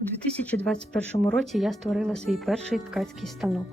У 2021 році я створила свій перший ткацький станок.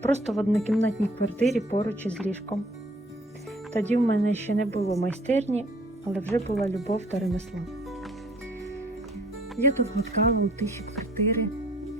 Просто в однокімнатній квартирі поруч із ліжком. Тоді в мене ще не було майстерні, але вже була любов та ремесло. Я довго ткала у тиші квартири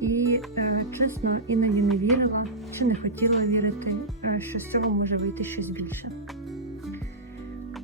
і, е, чесно, іноді не вірила чи не хотіла вірити, е, що з цього може вийти щось більше.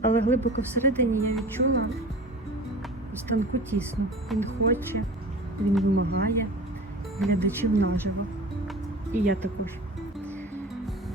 Але глибоко всередині я відчула, у станку тісно. Він хоче, він вимагає глядачів наживо. І я також.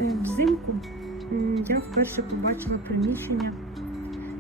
Е, Взимку я вперше побачила приміщення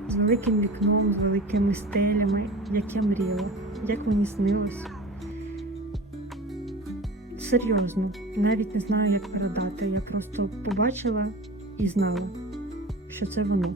з великим вікном, з великими стелями, як я мріяла, як мені снилось. Серйозно, навіть не знаю, як передати. Я просто побачила і знала, що це воно.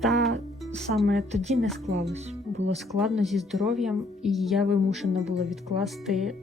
Та саме тоді не склалось. Було складно зі здоров'ям, і я вимушена була відкласти,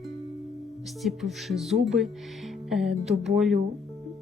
зціпивши зуби е, до болю,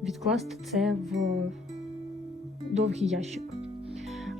відкласти це в довгий ящик.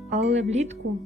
Але влітку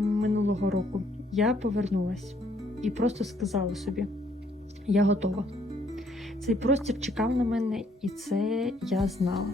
минулого року я повернулась і просто сказала собі: я готова. Цей простір чекав на мене, і це я знала.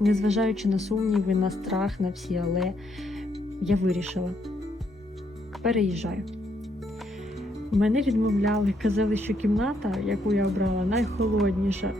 Незважаючи на сумніви, на страх, на всі, але я вирішила. Переїжджаю. Мене відмовляли, казали, що кімната, яку я обрала, найхолодніша.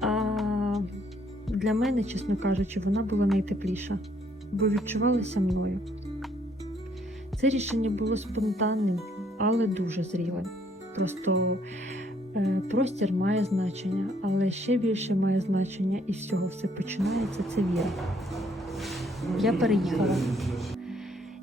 А для мене, чесно кажучи, вона була найтепліша, бо відчувалася мною. Це рішення було спонтанним, але дуже зрілим. Просто е, простір має значення, але ще більше має значення, і з цього все починається це віра. Я переїхала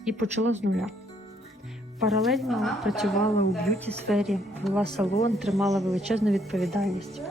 і почала з нуля. Паралельно працювала у б'юті сфері, вела салон, тримала величезну відповідальність,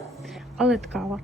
але ткала.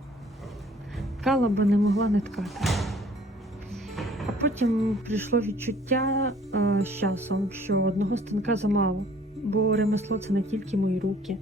Ткала, бо не могла не ткати. А потім прийшло відчуття е, з часом, що одного станка замало, бо ремесло це не тільки мої руки,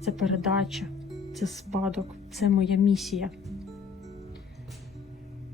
це передача, це спадок, це моя місія.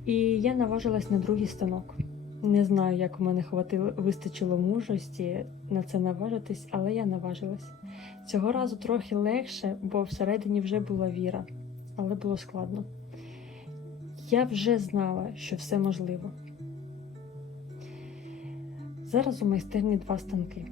І я наважилась на другий станок. Не знаю, як в мене хватило, вистачило мужності на це наважитись, але я наважилась. Цього разу трохи легше, бо всередині вже була віра, але було складно. Я вже знала, що все можливо. Зараз у майстерні два станки,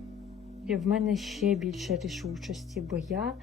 і в мене ще більше рішучості, бо я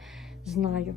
знаю,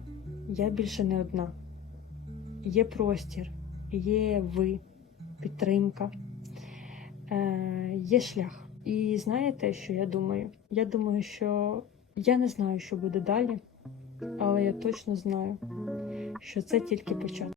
я більше не одна. Є простір, є ви, підтримка, е, є шлях. І знаєте, що я думаю? Я думаю, що я не знаю, що буде далі, але я точно знаю, що це тільки початок.